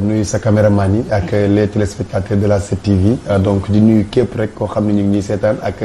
nuyu sa caméraman yi ak les téléspectateurs de la 7TV donc di nuyu képp rek koo xam ne ñu ngi ñuy seetaan ak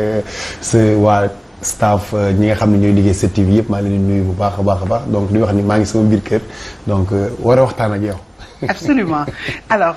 sa waa staff ñi nga xam ne ñooy liggéey 7TV yëpp maa ngi leen di nuyu bu baax a baax a baax. Donc di wax ni maa ngi sama biir kër donc war a waxtaan ak yow. absolument. Alors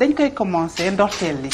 dañ koy commencer ndorteel li.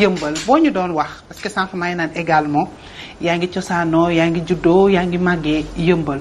Yëmbal boo ñu doon wax parce que sànq maa ngi naan également yaa ngi cosaanoo yaa ngi juddoo yaa ngi màggee yëmbal.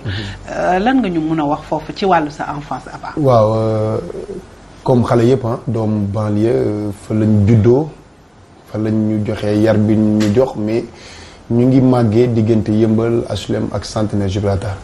Lan nga ñu mun a wax foofu ci wàllu sa enfance Abba? Waaw comme xale yëpp ah doomu banlieue fa lañ juddoo fa lañ ñu joxee yar bi ñu jox mais ñu ngi màggee diggante yëmbal HLM ak centenaire Gibraltar.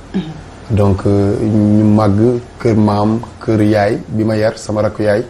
Donc ñu màgg kër maam kër yaay bi ma yar sama rakk yaay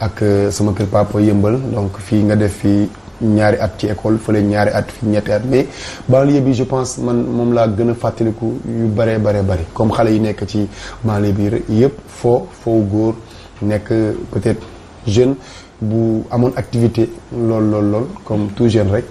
ak sama kër papa yëmbal donc fii nga def fii ñaari at ci école fële ñaari at fi ñetti at. Mais banlieue bi je pense man moom laa gën a fàttaliku yu baree baree bari comme xale yi nekk ci banlieue bi yëpp foo foo góor nekk peut-être jeune bu amoon activité lool lool lool comme tout jeune rek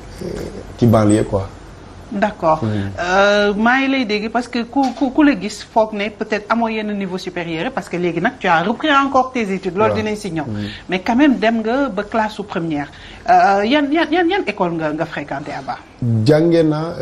ci banlieue quoi. D'accord. Maa ngi lay dégg parce que ku ku ku la gis foog ne peut-être amoo yenn niveau supérieur parce que léegi nag tu as repris encore tes études. Loolu dinañ si ñëw. Mais quand même dem nga ba classe su première. Yan yan yan yan école nga nga fréquenté Abba? Jàngee naa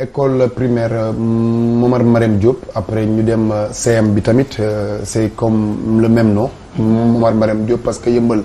école primaire Momar Marème Diop. Après ñu dem CM bi tamit c'est comme le même nom Momar Marème Diop parce que yëmbal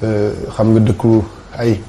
xam nga dëkku ay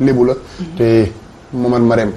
lébu la. Te Momar Marème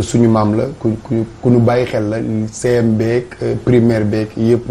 suñu maam la ku ku ku ñu bàyyi xel la CM beeg primaire beeg yëpp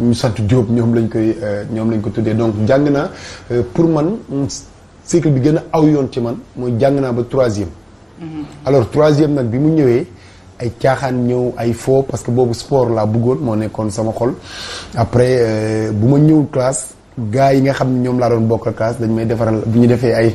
ñu sant Diop ñoom lañ koy ñoom lañ ko tuddee. Donc jàng naa pour man cycle bi gën a aw yoon ci man mooy jàng naa ba troisième. alors troisième nag bi mu ñëwee ay caaxaan ñëw ay faux parce que boobu sport laa bëggoon moo nekkoon sama xol. Après bu ma ñëw classe gars yi nga xam ne ñoom laa doon bokk classe dañ may defaral bu ñu defee ay.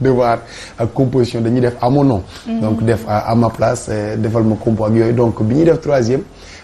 devoir ak composition dañuy def à mon nom. Donc def à ma place defal ma compo ak yooyu. Donc bi ñuy def troisième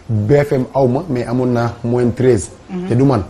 BFM aw ma mais amoon naa moyenne treize. Te du man.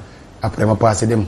Après ma passé dem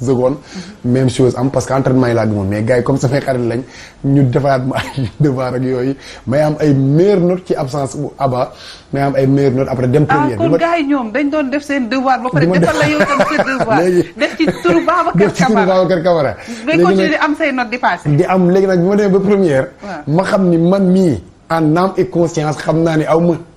seconde même chose am parce que entraînement yi laa gëmoon. Mais gars yi comme samay xarit lañ ñu defaat ma ay devoir ak yooyu. May am ay meilleures notes ci absence bu aba may am ay meilleures notes après dem première. Kon gars yi ñoom dañ doon def seen devoir ba pare defal la yow tam sa devoir. Def ci turu Babacar def ci turu Babacar Camara. Ngay continuer di am say notes di passé di am léegi nag bi ma demee ba première ma xam ni man mii en âme et conscience xam naa ni aw ma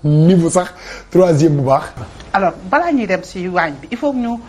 niveau sax troisième bu baax alors balaa ñuy dem ci waañ bi il faut ñu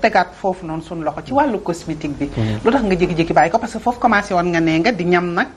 tegaat foofu noonu suñu loxo ci wàllu cosmétique bi. lu tax nga jékki-jékki bàyyi ko parce que foofu commencé woon nga nee nga di ñam nag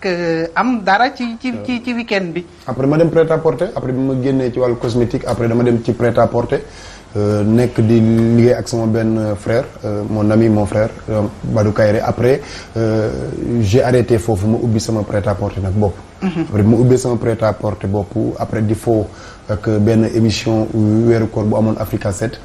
am dara ci ci ci ci week-end bi. après ma dem prêt à porter après bi ma génnee ci wàllu cosmétique après dama dem ci prêt à porter nekk di liggéey ak sama benn frère mon ami mon frère Badou Kayre après j'ai arrêté foofu ma ubbi sama prêt à porter nag bopp. après ma ubbee sama prêt à porter bopp après di foo ak benn émission weeru koor bu amoon Africa 7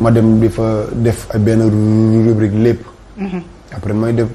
ma dem di fa def benn rubrique lépp. après may def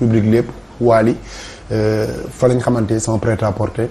rubrique lépp waali fa lañ xamante sama prêt à porter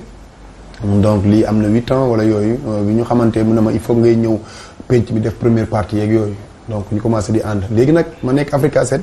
donc lii am na huit ans wala yooyu bi ñu xamante mu ne ma il faut ngay ñëw penc bi def première partie yeeg yooyu. Donc ñu commencé di ànd. Léegi nag ma nekk Africa 7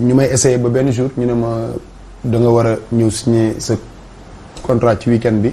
ñu may essayé ba benn jour ñu ne ma da nga war a ñëw signer sa contrat ci week-end bi.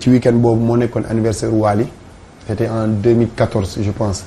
Ci week-end boobu moo nekkoon anniversaire Wally. C'était en 2014 je pense.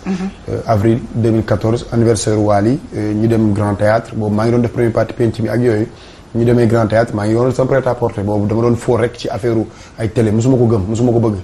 Avril 2014 anniversaire Wally. Ñu dem Grand Théâtre. Boobu maa ngi doon def première partie penc bi ak yooyu. Ñu demee Grand Théâtre maa ngi yoroon sama prêt à porter boobu dama doon foo rek ci affaire ay télé. Mosuma ko gëm mosuma ko bëgg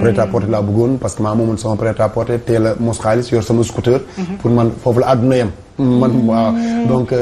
prêt à porter laa bëggoon parce que maa moomoon sama prêt à porter teel a mos xaalis yor sama scooter pour man foofu la àdduna yem. Man waaw. Donc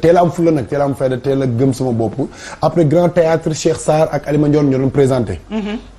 teel a am fulla nag teel a am fayda teel a gëm sama bopp. Après Grand Théâtre Cheikh Sarr ak Alima Ndione ñoo doon présenté.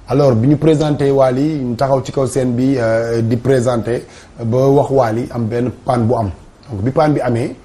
Alors bi ñu présenté Wally ñu taxaw ci kaw scène bi di présenté ba wax Wally am benn panne bu am. Donc bi panne bi amee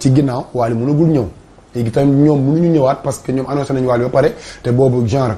ci ginnaaw Wally mënagul ñëw. Léegi tamit ñoom mënuñu ñëwaat parce que ñoom annoncé nañu Wally ba pare te boobu genre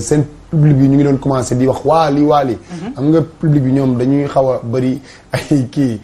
seen public bi ñu ngi doon commencé di wax waali waali. Am nga public bi ñoom dañuy xaw a bëri ay kii.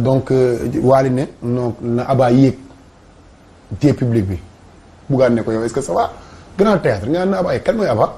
Donc waali ne donc na abaa yéeg téye public bi. Buggaan ne ko yow est-ce que ça va? Grand théâtre nga na abaa ay kan mooy abaa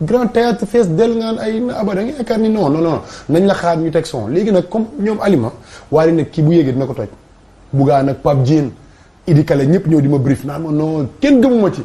grand théâtre fees del nga naan ay na Abba da nga yaakaar ni non non non nañ la xaar ñu teg son. Léegi nag comme ñoom aliment waali ne kii bu yéegee dina ko toj. Buggaan nag Pape Diène Idi Kale ñëpp ñëw di ma brief naan ma non kenn gëmuma ci.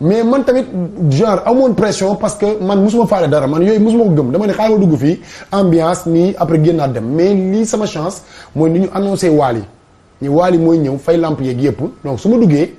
Mais man tamit genre amoon pression parce que man musuma faale dara. Man yooyu musuma ko gëm. Dama ne xaaral dugg fii ambiance nii après génnaat dem. Mais lii sama chance mooy ni ñu annoncé Wally. Ñu Wally mooy ñëw fay lamp yeeg yëpp. Donc su ma duggee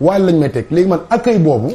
Wally lañ may teg. Léegi man accueil boobu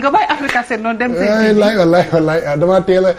nga bàyyi Africa 7 noonu dem. wallaay wallaay wallaay damaa teel a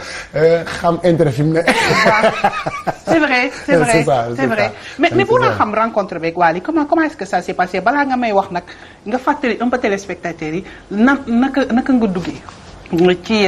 xam intérêt fi mu ne. c'est vrai. C'est vrai c'est ça c'est vrai. mais mais bu nga xam rencontre beeg Wally comment comment est-ce que ça s'est passé? Balaa nga may wax nag nga fàttali un peu téléspectateurs yi na naka naka nga duggee. ci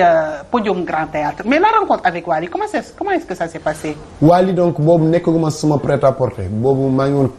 podium Grand Théâtre. Mais la rencontre avec Wally comment c'est comment est-ce que ça s'est passé. Wally donc boobu nekkaguma sama prêt-à-porter. Boobu maa ngi woon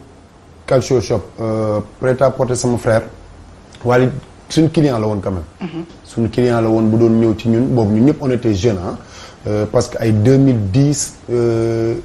calcio shop prêt-à-porter sama frère. Wally suñu client la woon quand même. suñu client la woon bu doon ñëw ci ñun boobu ñun ñëpp on était jeunes ah. parce que ay 2010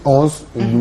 11.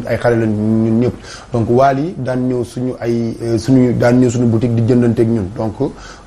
ay xale la ñun ñëpp donc Wally daan ñëw suñu ay suñu daan ñëw suñu boutique di jëndanteeg ñun donc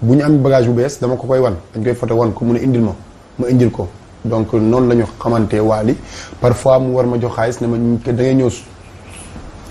bu ñu am bagage bu bees dama ko koy wan dañ koy foto wan ko mun ne indil ma ma indil ko donc noonu la ñu xamante Wally parfois mu war ma jox xaalis ne ma da ngay ñëw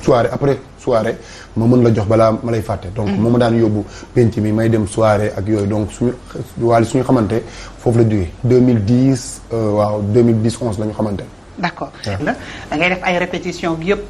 soirée après soirée ma mën la jox balaa ma lay fàtte. Donc moom ma daan yóbbu penc mi may dem soirée ak yooyu. Donc suñu Wally suñu xamante foofu la jógee. 2010 waaw 2010 11 la ñu xamante. D'accord. La da ngay def ay répétitions yëpp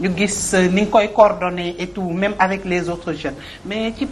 ñu gis ni nga koy coordonner et tout même avec les autres jeunes. Mais ci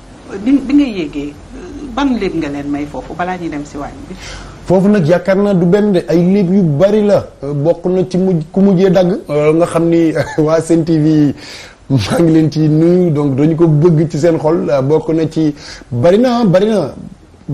bi bi nga yéegee ban léeb nga leen may foofu balaa ñuy dem si waañ bi? Foofu nag yaakaar naa du benn de ay léeb yu bari la bokk na ci mujj ku mujjee dagg. Nga xam ni waa Sen TV maa ngi leen ci nuyu donc dañu ko bëgg ci seen xol bokk na ci bari na bari na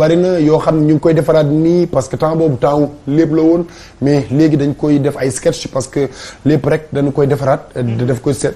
bari na yoo xam ne ñu ngi koy defaraat nii parce que temps boobu temps lépp la woon mais léegi dañ koy def ay sketch parce que lépp rek dañu koy defaraat da def ko set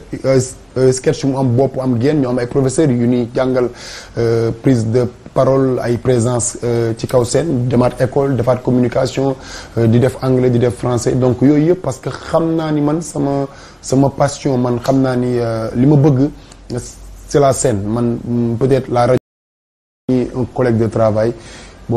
sketch mu am bopp am génn ñu am ay professeurs yu ñuy jàngal prise de parole ay présence ci kaw scène demaat école defaat communication di def anglais di def français. Donc yooyu parce que xam ni man sama sama passion man xam ni bëgg c'est la scène. Man peut-être la rajo un collègue de travail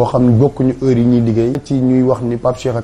xam ne bokkuñu heure yi liggéey. Ci ñuy wax ni Pape Cheikh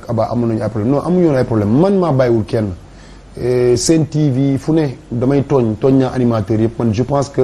problème. Non amuñu ay problème. Man maa bàyyiwul kenn. TV fu ne damay je pense que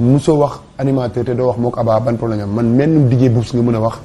musoo wax animateur te doo wax moo ko Abba ban problème am. Man même DJ Boubs nga mën a wax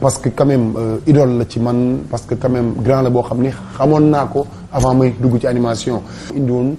parce que quand même idole la ci man parce que quand même grand la boo xam ni xamoon naa ko avant may dugg ci animation. Indi woon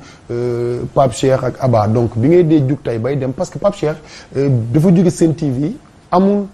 Pape Cheikh ak Abba. Donc bi ngay dee jug tey bay dem parce que Pape Cheikh dafa jóge Sen TV amul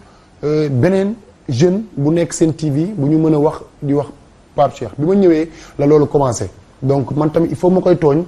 beneen jeune bu nekk Sen TV bu ñu mën a wax di wax Pape Cheikh. Bi ma ñëwee la loolu commencé. Donc man tamit il faut ma koy tooñ.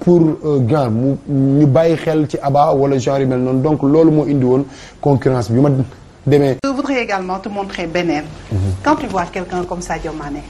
Pour grand mu ñu bàyyi xel ci Abba wala genre yu mel noonu donc loolu moo indi woon concurrence bi ma demee. Je voudrais également te montrer beneen. quand tu vois quelqu'un comme Sadio Mané.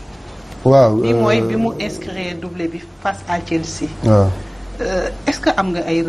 waaw bi mooy bi mu inscrire doublé bi face à Chelsea. waaw. est-ce que am nga ay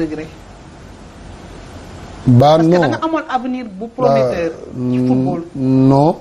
regret. ba parce non que da nga amoon avenir bu prometteur. ci football. non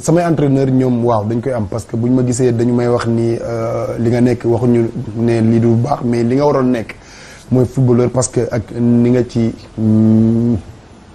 samay entraîneur ñoom waaw dañ koy am parce que bu ñu ma gisee dañu may wax ni li nga nekk waxuñu ne lii du baax mais li nga waroon nekk mooy footballeur parce que ak ni nga ci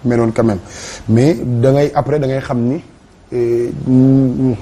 meloon quand même mais da ngay après da ngay xam ni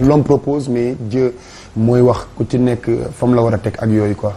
l'homme propose mais Dieu mooy wax ku ci nekk fam la war a teg ak yooyu quoi.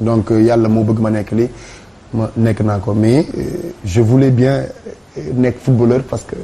donc yàlla moo bëgg ma nekk lii ma nekk naa mais je voulais bien nekk footballeur parce que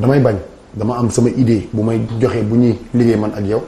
damay bañ dama am sama idée bu may joxe bu ñuy liggéey man ak yow.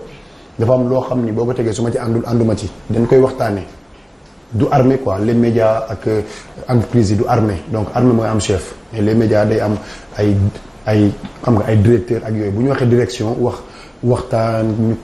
Dafa am loo xam ni boo ko tegee su ma ci àndul ànduma ci. Dañ koy waxtaanee. Du armée quoi. Les médias ak entreprise yi du armée. Donc armée mooy am chef. Et les médias day am ay ay xam nga ay directeur ak yooyu. Bu ñu direction wax waxtaan ñu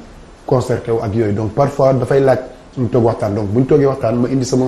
concerté wu ak yooyu. Donc parfois dafay laaj ñu toog waxtaan. Donc bu ñu toogee waxtaan ma indi sama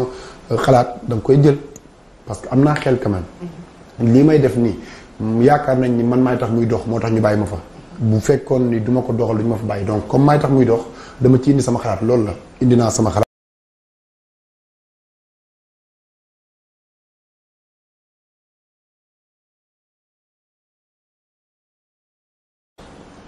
xalaat da nga koy jël. Parce que am naa xel quand même. Lii may def nii yaakaar nañ ni man maay tax muy dox moo tax ñu bàyyi ma fa. Bu fekkoon ni du ma ko doxal du ñu ma fa bàyyi. Donc comme maay tax muy dox dama ci indi sama xalaat. Loolu la. Indi naa sama xalaat.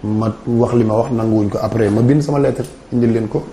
Ma wax li ma wax nanguwuñ ko. Après ma bind sama lettre indil leen ko.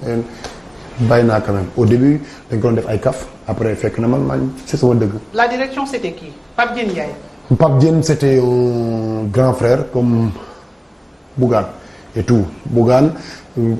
Bàyyi naa quand même. Au début dañ ko doon def ay kaf après fekk na man man c'est sama dëgg. la direction c'était qui? Pape Diène Ndiaye. Pape Diène c'était un grand frère comme Bougane et tout. Bougane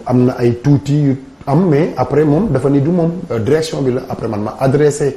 am na ay tuuti yu am mais après moom dafa ni du moom. Direction bi la après man ma adressé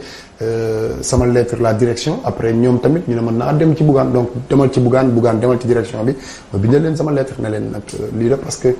sama lettre la direction. Après ñoom tamit ñu ne man naa dem ci Bougane. Donc demal ci Bougane Bougane demal ci direction bi. Ma bindal leen sama lettre ne leen nag lii la parce que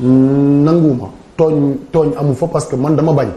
nanguwuma tooñ tooñ amu fa parce que man dama bañ.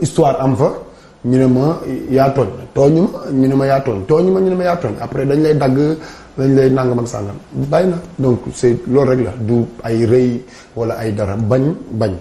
Histoire am fa ñu ne ma yaa tooñ. Tooñu ma ñu ne ma yaa tooñ. Tooñu ma ñu ne ma yaa tooñ. Après dañ lay dagg dañ lay nangam ak sàngam bàyyi na. Donc c'est loolu rek la. Du ay rëy wala ay dara. Bañ bañ.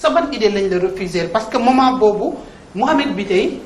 sa ban idée lañ la refuser? Parce que moment boobu Mouhamed Biteye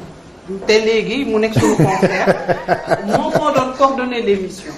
te léegi mu nekk suñu confrère moo moo doon coordonner l'émission.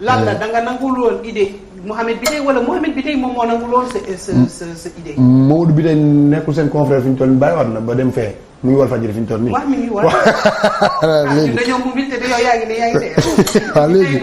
lan la? da nga nangul woon idée? Mouhamed Biteye wala Mouhamed Biteye moom moo nangul woon sa sa sa sa idée. Mamadou Biteye nekkul seen confrère fi ñu toll nii bàyyiwaat na ba dem fee muy war fajiri fi ñu toll nii. wax mi ngi war léegi dañoo mobile te yow yaa ngi ne yaa ngi dee. waaw léegi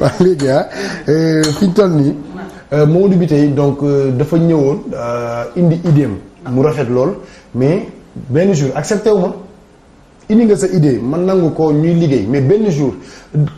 waaw léegi ah fi ñu toll nii. Mamadou Biteye donc dafa ñëwoon indi idéem mu rafet lool mais benn jour accepté wu ma indi nga sa idée man nangu ko ñuy liggéey. Mais benn jour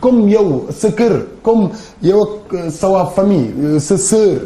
comme yow sa kër comme yow ak sa waa famille sa sœur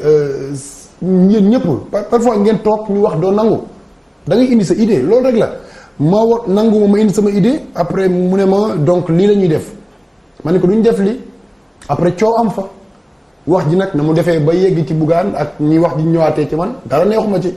yéen ñëpp parfois ngeen toog ñu wax doo nangu. Da ngay indi sa idée. Loolu rek la. Ma war nangu ma ma indi sama idée après mu ne ma donc lii la ñuy def. Ma ne ko duñ def lii. Après coow am fa. Wax ji nag na mu defee ba yegg ci Bougane ak ñi wax ji ñëwaatee ci man dara neexuma ci.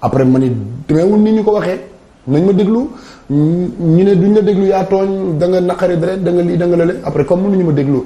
Après ma ni demeewul ni ñu ko waxee nañ ma déglu ñu ne duñ la déglu yaa tooñ da nga naqari deret da nga lii da nga lële. Après comme mënuñu ma déglu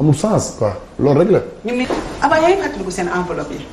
amul sens quoi. Loolu rek la. ñu ngi Aba yaa ngi fàttaliku seen enveloppe yi.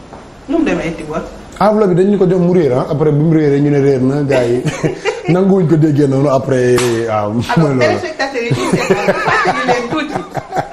Nu mu demee Tiwal. enveloppe bi dañ ñu ko jox mu réer ah. Après bi mu réeree ñu ne réer na gars yi. Nanguwuñ ko déggee noonu après waaw. mooy alors loolu. téléspectateurs yi ñu leen tuuti.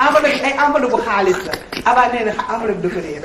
Enveloppe ay enveloppe bu xaalis la. Aba nee na enveloppe dafa réer.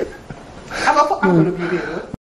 Aba fo enveloppe yi réer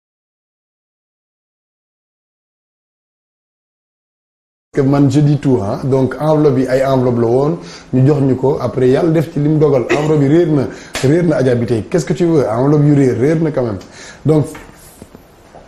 que man je dis tout ah donc enveloppe yi ay enveloppe la woon ñu jox ñu ko après yàlla def ci li mu dogal. Enveloppe yi réer na réer na Adja bi tey qu'est-ce que tu veux? Enveloppe yu réer réer na quand même. Donc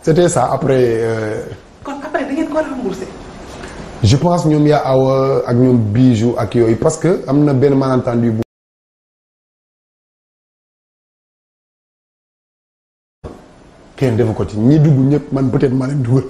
c'était ça. Après euh, kon après da ngeen ko remboursé. je pense ñoom yaa awa ak ñoom bijou ak yooyu parce que am na benn malentendu bu kenn defu ko ci. Ñi dugg ñëpp man peut-être maa leen dugal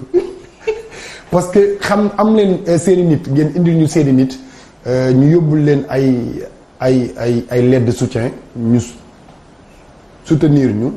parce que xam am leen seeni nit ngeen indil ñu seeni nit ñu yóbbul leen ay ay ay ay lettres de soutien ñu soutenir ñu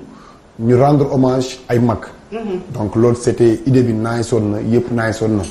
ñu rendre hommage ay mag. Donc loolu c'était idée bi naay soon na yëpp naay soon na.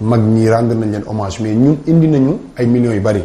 Mag ñi rendre nañ leen hommage mais ñun indi nañu ay millions yu bari.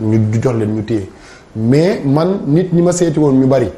Ñu jox leen ñu téye. Mais man nit ñi ma seeti woon ñu bari.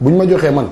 Buñ ma joxee man.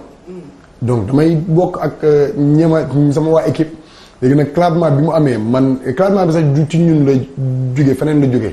Donc damay bokk ak ñema sama waa équipe léegi nag classement bi mu amee man classement bi sax du ci ñun la jóge feneen la jóge.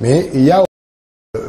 Mais yaaw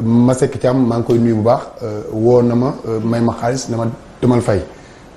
ma sekk ci am maa ngi koy nuyu bu baax woo na ma may ma xaalis na ma demal fay.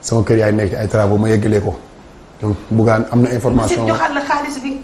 Sama kër yaay nekk ci ay travaux ma yeggalee ko. Donc buggaan am na information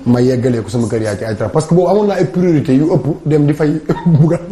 ma yeggalee ko sama kër yaay ci ay travaux. Parce que boobu amoon naa ay priorité yu ëpp dem di fay buggaan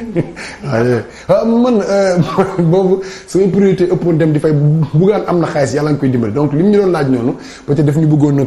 waaw man boobu samay priorité ëppoon dem di fay. Buggaan am na xaalis yàlla nga koy dimbali. Donc li mu ñu doon laaj noonu peut-être daf ñu bëggoon na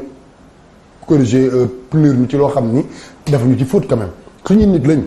corriger plure ñu ci loo xam ni def ñu ci faute quand même. Suñuy nit lañ.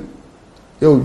Yow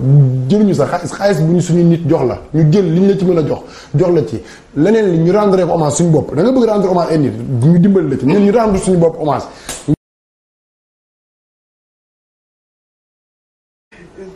jëluñu sax xaalis xaalis bu ñu nit jox la. Ñu jël li ñu la ci mën a jox jox la ci. Leneen li ñu rendre ko hommage suñu bopp. Da nga bëgg rendre hommage ay nit ñu dimbali la ci. Ñun ñu rendre suñu bopp hommage.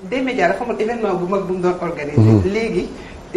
D-Média dafa amoon événement bu mag bu mu doon organisé. léegi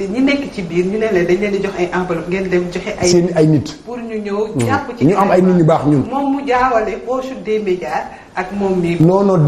ñi nekk ci biir ñu ne leen dañ leen di jox ay enveloppe ngeen dem joxe ay. seen ay nit pour ñu ñëw. jàpp ci ñu am ay nit ñu baax ñun. moom mu jaawale poche D-Média ak moom mii. non non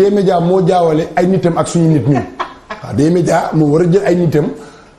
moo jaawale ay nitam ak suñu nit ñun waaw moo war a jël ay nitam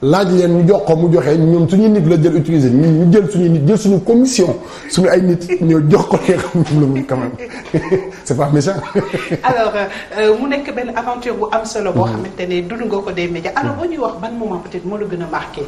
laaj leen ñu jox ko mu joxe ñoom suñu nit la jël utiliser ñun ñu jël suñu nit jël suñu commission suñu ay nit ñoo jox ko li nga xam ne moom la quand même c'est pas méchant. alors euh, mu nekk benn aventure bu am solo. boo xamante ne dund nga ko D-Média alors boo ñuy wax ban moment peut-être moo la gën a marqué?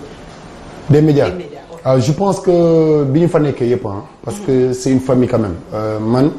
D-Média D-Média, ouais. ah je pense que bi ñu fa nekkee yëpp ah parce que c'est une famille quand même Euh, man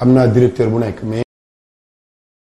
am naa directeur bu nekk mais